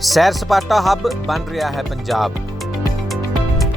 ਸੈਰ ਸਪਾਟਾ ਹੱਬ ਬਣ ਰਿਹਾ ਹੈ ਪੰਜਾਬ।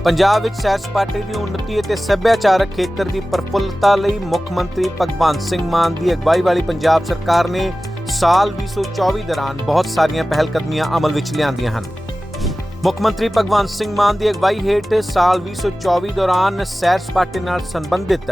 ਪੰਜਾਬ ਵਿੱਚ ਸੈਰ ਸਪਾਟੇ ਦੀ ਉન્નਤੀ ਅਤੇ ਸੱਭਿਆਚਾਰਕ ਖੇਤਰ ਦੀ ਪ੍ਰਫੁੱਲਤਾ ਲਈ ਮੁੱਖ ਮੰਤਰੀ ਭਗਵੰਤ ਸਿੰਘ ਮਾਨ ਦੀ ਅਗਵਾਈ ਵਾਲੀ ਪੰਜਾਬ ਸਰਕਾਰ ਨੇ ਸਾਲ 2024 ਦੌਰਾਨ ਬਹੁਤ ਸਾਰੀਆਂ ਪਹਿਲਕਦਮੀਆਂ ਅਮਲ ਵਿੱਚ ਲਿਆਂਦੀਆਂ ਹਨ। ਮੁੱਖ ਮੰਤਰੀ ਭਗਵੰਤ ਸਿੰਘ ਮਾਨ ਦੀ ਅਗਵਾਈ ਹੇਠ ਸਾਲ 2024 ਦੌਰਾਨ ਸੈਰ ਸਪਾਟੇ ਨਾਲ ਸੰਬੰਧਿਤ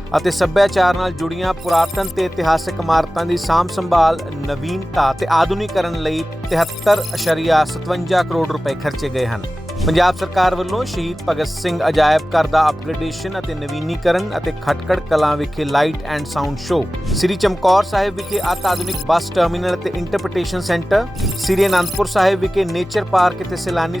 ਅਤੇ ਸੱਭਿਆਚਾਰ ਨਾਲ ਜੁੜੀਆਂ ਪੁਰਾਤਨ ਤੇ ਇਤਿਹਾਸਕ ਇਮਾਰਤਾਂ ਦੀ ਸਾਂਭ ਸੰਭਾਲ, ਨਵੀਨਤਾ ਤੇ ਆਧੁਨਿਕਰਨ ਲਈ 73.57 ਕਰੋੜ ਰੁਪਏ ਖਰਚੇ ਗਏ ਹਨ। ਪੰਜਾਬ ਸਰਕਾਰ ਵੱਲੋਂ ਸ਼ਹੀਦ ਭਗਤ ਸਿੰਘ ਅਜਾਇਬ ਘਰ ਦਾ ਅਪਗ੍ਰੇਡੇਸ਼ਨ ਅਤੇ ਨਵੀਨੀਕਰਨ ਅਤੇ ਖਟਕੜ ਕਲਾਂ ਵਿਖੇ light and sound show. Sri Chamkaur Sahib ਵਿਖੇ ਅਤ ਆਧੁਨਿਕ ਬੱਸ ਟਰਮੀਨਲ ਅਤੇ ਇੰਟਰਪ੍ਰੀਟੇਸ਼ਨ ਸੈਂਟਰ। ਸ੍ਰੀ ਅਨੰਦਪੁਰ ਸਾਹਿਬ ਵਿਖੇ ਨੇਚਰ ਪਾਰਕ ਅਤੇ ਸੈਲਾਨੀ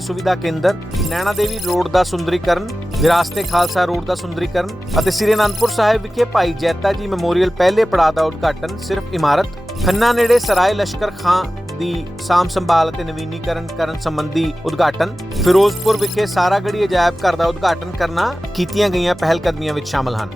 ਸੁਵਿਧਾ ਕੇਂਦਰ। ਨੈਣਾ ਦੇਵੀ ਰੋਡ ਦਾ ਸੁੰਦਰੀਕਰਨ। ਵਿਰਾਸਤੇ ਖਾਲਸਾ ਰੋਡ ਦਾ ਸੁੰਦਰੀਕਰਨ ਅਤੇ ਸ੍ਰੀ ਅਨੰਦਪੁਰ ਸਾਹਿਬ ਵਿਖੇ ਭਾਈ ਜੈਤਾ ਜੀ ਮੈਮੋਰੀਅਲ ਪਹਿਲੇ ਪੜਾਅ ਦਾ ਉਦਘਾਟਨ ਸਿਰਫ ਇਮਾਰਤ, ਖੰਨਾ ਨੇੜੇ ਸਰਾਏ ਲਸ਼ਕਰ ਖਾਂ ਦੀ ਸਾਂਭ ਸੰਭਾਲ ਅਤੇ ਨਵੀਨੀਕਰਨ ਕਰਨ ਸੰਬੰਧੀ ਉਦਘਾਟਨ, ਫਿਰੋਜ਼ਪੁਰ ਵਿਖੇ ਸਾਰਾਗੜੀ ਅਜਾਇਬ ਘਰ ਦਾ ਉਦਘਾਟਨ ਕਰਨਾ ਕੀਤੀਆਂ ਗਈਆਂ ਪਹਿਲ ਕਦਮੀਆਂ ਵਿੱਚ ਸ਼ਾਮਲ ਹਨ।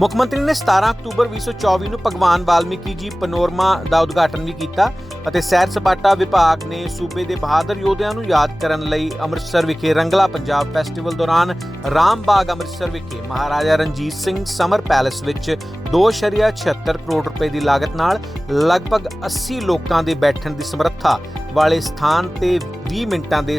ਮੁੱਖ ਮੰਤਰੀ ਨੇ 17 ਅਕਤੂਬਰ 2024 ਨੂੰ ਭਗਵਾਨ ਵਾਲਮੀਕੀ ਜੀ ਪਨੋਰਮਾ ਦਾ ਉਦਘਾਟਨ ਵੀ ਕੀਤਾ ਅਤੇ ਸੈਰ ਸਪਾਟਾ ਵਿਭਾਗ ਨੇ ਸੂਬੇ ਦੇ ਬਹਾਦਰ ਯੋਧਿਆਂ ਨੂੰ ਯਾਦ ਕਰਨ ਲਈ ਅੰਮ੍ਰਿਤਸਰ ਵਿਖੇ ਰੰਗਲਾ ਪੰਜਾਬ ਫੈਸਟੀਵਲ ਦੌਰਾਨ ਰਾਮਬਾਗ ਅੰਮ੍ਰਿਤਸਰ ਵਿਖੇ ਮਹਾਰਾਜਾ ਰਣਜੀਤ ਸਿੰਘ ਸਮਰ ਪੈਲੇਸ ਵਿੱਚ 2.76 ਕਰੋੜ ਰੁਪਏ ਦੀ ਲਾਗਤ ਨਾਲ ਲਗਭਗ 80 ਲੋਕਾਂ ਦੇ ਬੈਠਣ ਦੀ ਸਮਰੱਥਾ ਵਾਲੇ ਸਥਾਨ ਤੇ 20 ਮਿੰਟਾਂ ਦੇ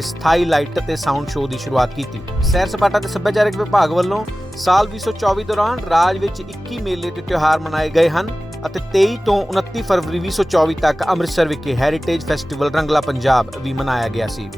ਸਥਾਈ ਲਾਈਟ ਅਤੇ ਸਾਊਂਡ ਸ਼ੋਅ ਦੀ ਸ਼ੁਰੂਆਤ ਕੀਤੀ। ਸੈਰ ਸਪਾਟਾ ਤੇ ਸੱਭਿਆਚਾਰਕ ਵਿਭਾਗ ਵੱਲੋਂ ਸਾਲ 2024 ਦੌਰਾਨ ਰਾਜ ਵਿੱਚ 21 ਮੇਲੇ ਤੇ ਤਿਉਹਾਰ ਮਨਾਏ ਗਏ ਹਨ। ਅਤੇ 23 ਤੋਂ 29 ਫਰਵਰੀ 2024 ਤੱਕ ਅੰਮ੍ਰਿਤਸਰ ਵਿਖੇ ਹੈਰੀਟੇਜ ਫੈਸਟੀਵਲ ਰੰਗਲਾ ਪੰਜਾਬ ਵੀ ਮਨਾਇਆ ਗਿਆ ਸੀ।